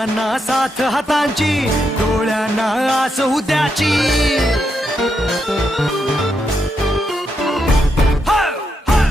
साथ हातांची डोळ्यांना आस उद्याची.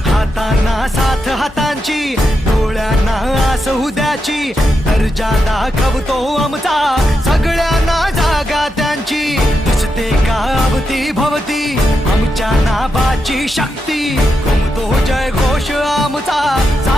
हातांना साथ हातांची डोळ्यांना आस उद्याची. दर्जा दाखवतो आमचा सगळ्यांना जागा त्यांची. दिसते का अवती भवती आमच्या नावाची शक्ती. घुमतो जय घोष आमचा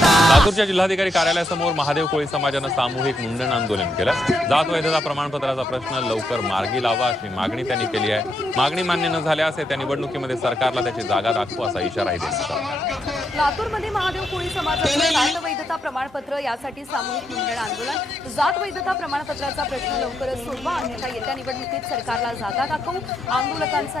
लातूरच्या जिल्हाधिकारी कार्यालयासमोर महादेव कोळी समाजानं सामूहिक मुंडन आंदोलन केलं. जात वैधता प्रमाणपत्राचा प्रश्न लवकर मार्गी लावा अशी मागणी त्यांनी केली आहे. मागणी मान्य न झाल्यास त्या निवडणुकीमध्ये सरकारला त्याची जागा दाखवा असा इशाराही देण्यात आला. लातूरमध्ये महादेव कोळी समाजाचं जात वैधता प्रमाणपत्र यासाठी सामूहिक मुंडण आंदोलन. जात वैधता प्रमाणपत्राचा प्रश्न लवकरच सोडवा अन्यथा येत्या निवडणुकीत सरकारला जागा दाखवू आंदोलकांचा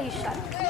इशारा.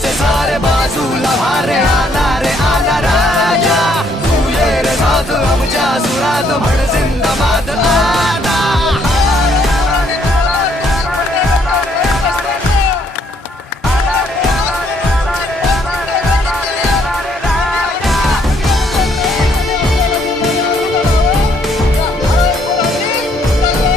बाकीचे सारे बाजूला भारे आला रे आला राजा. तू ये रे साधू आमच्या सुरात.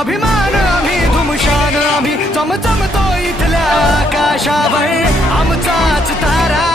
अभिमान आम्ही धुमशान आम्ही चमचमतो इथल्या आकाशावर आमचाच तारा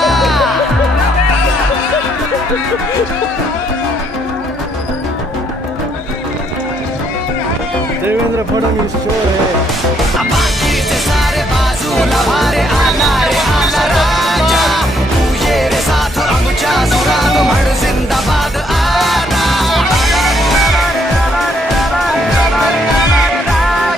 देवेंद्र फडणवीस शोर है बाकीचे सारे बाजूला भारे आला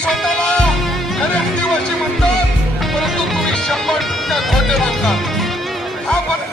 स्वतःला खरे आदिवासी म्हणतात परंतु तुम्ही शंभर टक्के खोटे बोलतात हा पण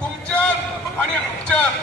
तुमच्यात आणि आमच्यात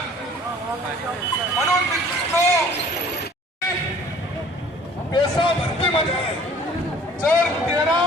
म्हणून मित्रांनो पेसा भरतीमध्ये जर तेरा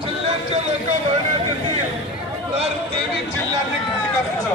जिल्ह्यांचे लोक भरण्यात येतील तर तेवीस जिल्ह्यांनी काय करायचं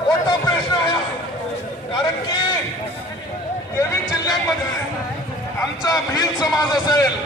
मोठा प्रश्न आहे कारण की तेवीस जिल्ह्यांमध्ये आमचा भील समाज असेल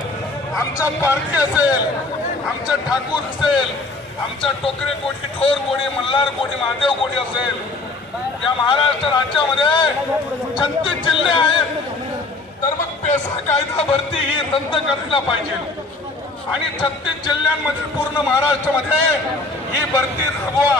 आमचा पारखी असेल आमचा ठाकूर असेल आमचा टोकरे कोणी ठोर कोणी मल्हार कोणी महादेव कोणी असेल या महाराष्ट्र राज्यामध्ये छत्तीस जिल्हे आहेत. तर मग पेसा कायदा भरती ही रद्द करायला पाहिजे. आणि छत्तीस जिल्ह्यांमध्ये पूर्ण महाराष्ट्रामध्ये ही भरती राबवा.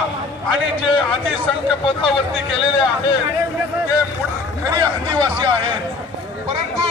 आणि जे आदिसंख्य पदावरती केलेले आहेत ते मुळात खरे आदिवासी आहेत परंतु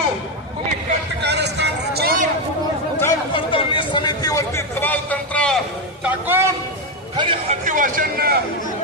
तुम्ही कष्ट कारस्थान रचून समितीवरती दबाव तंत्र टाकून खरी आदिवासींना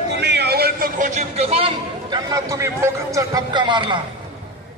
तुम्ही अवैध घोषित करून त्यांना तुम्ही फोकसचा ठपका मारला.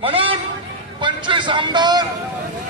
म्हणून पंचवीस आमदार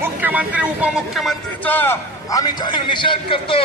मुख्यमंत्री उपमुख्यमंत्रीचा आम्ही जाहीर निषेध करतो.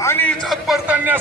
आणि जात पडताना